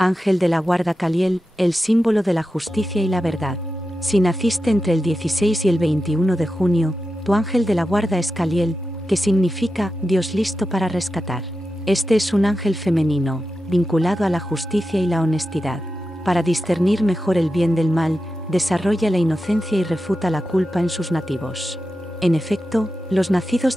Ángel de la guarda Caliel, el símbolo de la justicia y la verdad. Si naciste entre el 16 y el 21 de junio, tu ángel de la guarda es Caliel, que significa Dios listo para rescatar. Este es un ángel femenino, vinculado a la justicia y la honestidad. Para discernir mejor el bien del mal, desarrolla la inocencia y refuta la culpa en sus nativos. En efecto, los nacidos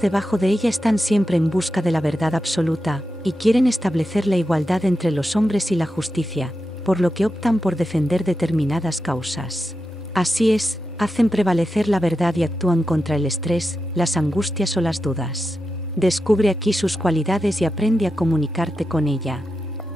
debajo de ella están siempre en busca de la verdad absoluta, y quieren establecer la igualdad entre los hombres y la justicia, por lo que optan por defender determinadas causas. Así es, hacen prevalecer la verdad y actúan contra el estrés, las angustias o las dudas. Descubre aquí sus cualidades y aprende a comunicarte con ella.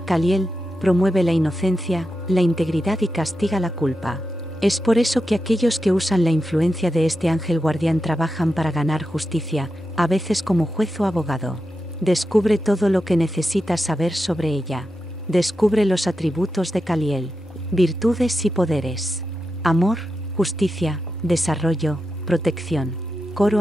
Caliel, promueve la inocencia, la integridad y castiga la culpa. Es por eso que aquellos que usan la influencia de este ángel guardián trabajan para ganar justicia, a veces como juez o abogado. Descubre todo lo que necesitas saber sobre ella. Descubre los atributos de Caliel, virtudes y poderes. Amor, justicia, desarrollo, protección. Coro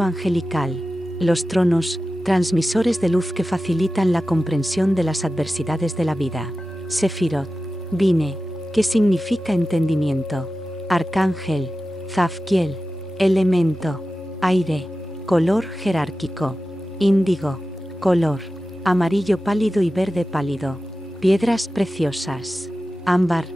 angelical. Los tronos, transmisores de luz que facilitan la comprensión de las adversidades de la vida. Sefirot. Vine, que significa entendimiento. Arcángel, Zafkiel, elemento, aire, color jerárquico, índigo, color, amarillo pálido y verde pálido, piedras preciosas, ámbar,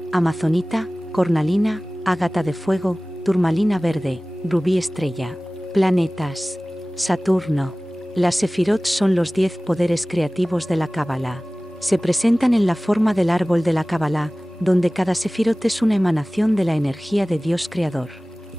amazonita, cornalina, ágata de fuego, turmalina verde, rubí estrella, planetas, Saturno. Las sefirot son los diez poderes creativos de la Cábala. Se presentan en la forma del árbol de la Cábala, donde cada sefirot es una emanación de la energía de Dios Creador.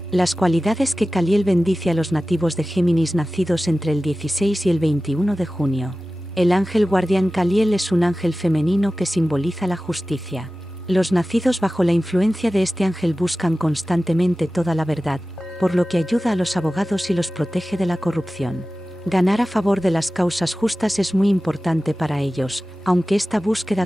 Las cualidades que Caliel bendice a los nativos de Géminis nacidos entre el 16 y el 21 de junio. El ángel guardián Caliel es un ángel femenino que simboliza la justicia. Los nacidos bajo la influencia de este ángel buscan constantemente toda la verdad, por lo que ayuda a los abogados y los protege de la corrupción. Ganar a favor de las causas justas es muy importante para ellos, aunque esta búsqueda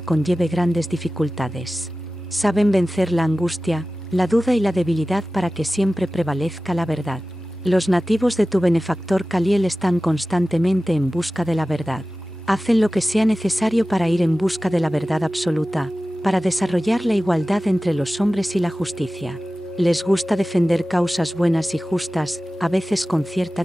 conlleve grandes dificultades saben vencer la angustia, la duda y la debilidad para que siempre prevalezca la verdad. Los nativos de tu benefactor Caliel están constantemente en busca de la verdad. Hacen lo que sea necesario para ir en busca de la verdad absoluta, para desarrollar la igualdad entre los hombres y la justicia. Les gusta defender causas buenas y justas, a veces con cierta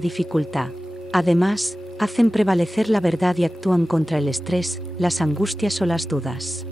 dificultad. Además, hacen prevalecer la verdad y actúan contra el estrés, las angustias o las dudas.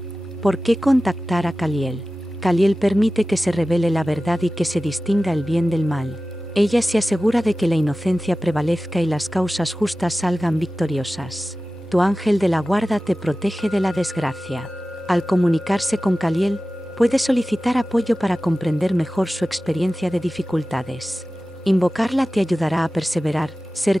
¿Por qué contactar a Caliel? Caliel permite que se revele la verdad y que se distinga el bien del mal. Ella se asegura de que la inocencia prevalezca y las causas justas salgan victoriosas. Tu ángel de la guarda te protege de la desgracia. Al comunicarse con Caliel, puedes solicitar apoyo para comprender mejor su experiencia de dificultades. Invocarla te ayudará a perseverar, ser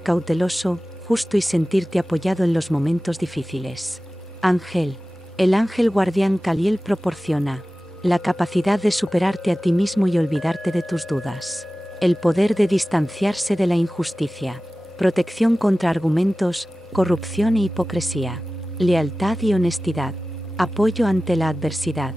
cauteloso, justo y sentirte apoyado en los momentos difíciles. Ángel, el ángel guardián Caliel proporciona la capacidad de superarte a ti mismo y olvidarte de tus dudas, el poder de distanciarse de la injusticia, protección contra argumentos, corrupción e hipocresía, lealtad y honestidad, apoyo ante la adversidad.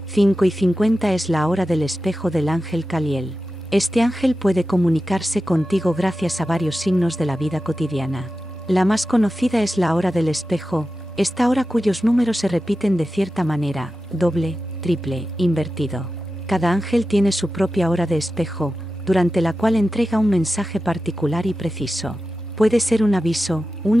5 y 50 es la hora del espejo del ángel Caliel. Este ángel puede comunicarse contigo gracias a varios signos de la vida cotidiana. La más conocida es la hora del espejo, esta hora cuyos números se repiten de cierta manera, doble, triple, invertido. Cada ángel tiene su propia hora de espejo, durante la cual entrega un mensaje particular y preciso. Puede ser un aviso, un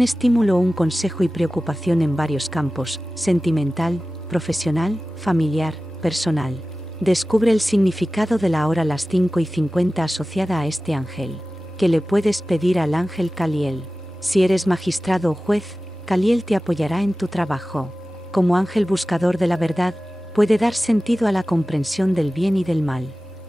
estímulo o un consejo y preocupación en varios campos, sentimental, profesional, familiar, personal. Descubre el significado de la hora las 5 y 50 asociada a este ángel. Que le puedes pedir al ángel Caliel. Si eres magistrado o juez, Caliel te apoyará en tu trabajo. Como ángel buscador de la verdad, puede dar sentido a la comprensión del bien y del mal.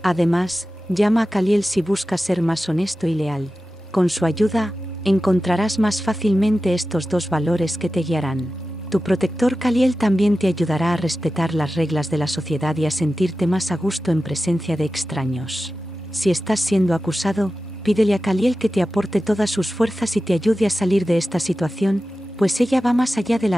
Además, llama a Caliel si buscas ser más honesto y leal. Con su ayuda, encontrarás más fácilmente estos dos valores que te guiarán. Tu protector Caliel también te ayudará a respetar las reglas de la sociedad y a sentirte más a gusto en presencia de extraños. Si estás siendo acusado, pídele a Caliel que te aporte todas sus fuerzas y te ayude a salir de esta situación, pues ella va más allá de la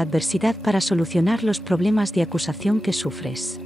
adversidad para solucionar los problemas de acusación que sufres.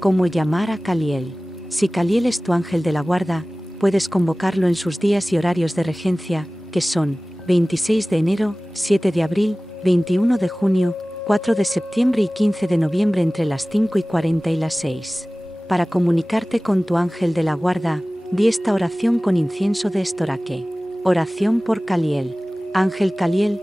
¿Cómo llamar a Caliel? Si Caliel es tu ángel de la guarda, puedes convocarlo en sus días y horarios de regencia, que son 26 de enero, 7 de abril, 21 de junio, 4 de septiembre y 15 de noviembre entre las 5 y 40 y las 6. Para comunicarte con tu ángel de la guarda, di esta oración con incienso de estoraque. Oración por Caliel. Ángel Caliel,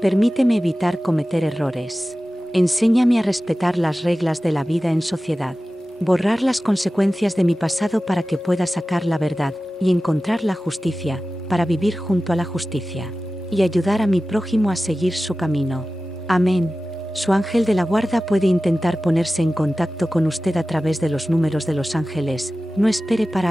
permíteme evitar cometer errores. Enséñame a respetar las reglas de la vida en sociedad. Borrar las consecuencias de mi pasado para que pueda sacar la verdad y encontrar la justicia, para vivir junto a la justicia. Y ayudar a mi prójimo a seguir su camino. Amén. Su ángel de la guarda puede intentar ponerse en contacto con usted a través de los números de los ángeles, no espere para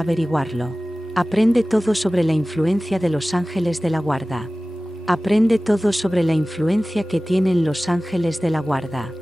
averiguarlo. Aprende todo sobre la influencia de los ángeles de la guarda. Aprende todo sobre la influencia que tienen los ángeles de la guarda.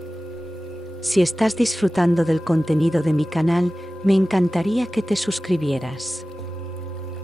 Si estás disfrutando del contenido de mi canal, me encantaría que te suscribieras.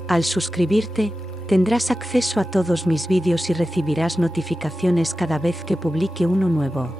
Al suscribirte, tendrás acceso a todos mis vídeos y recibirás notificaciones cada vez que publique uno nuevo.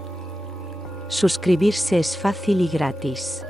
Suscribirse es fácil y gratis.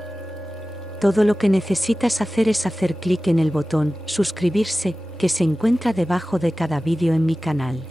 Todo lo que necesitas hacer es hacer clic en el botón suscribirse que se encuentra debajo de cada vídeo en mi canal.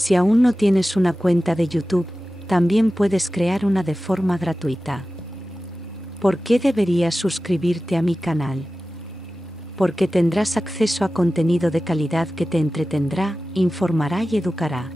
Si aún no tienes una cuenta de YouTube, también puedes crear una de forma gratuita. ¿Por qué deberías suscribirte a mi canal? Porque tendrás acceso a contenido de calidad que te entretendrá, informará y educará.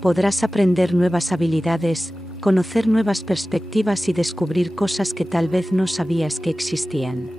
Podrás aprender nuevas habilidades, conocer nuevas perspectivas y descubrir cosas que tal vez no sabías que existían.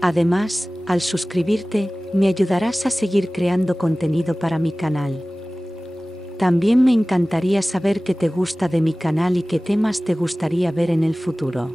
Además, al suscribirte, me ayudarás a seguir creando contenido para mi canal. También me encantaría saber qué te gusta de mi canal y qué temas te gustaría ver en el futuro.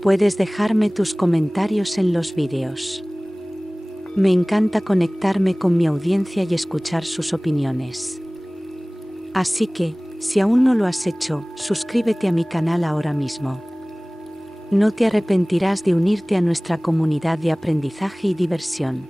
Puedes dejarme tus comentarios en los vídeos. Me encanta conectarme con mi audiencia y escuchar sus opiniones. Así que, si aún no lo has hecho, suscríbete a mi canal ahora mismo. No te arrepentirás de unirte a nuestra comunidad de aprendizaje y diversión.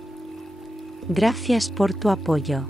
Gracias por tu apoyo.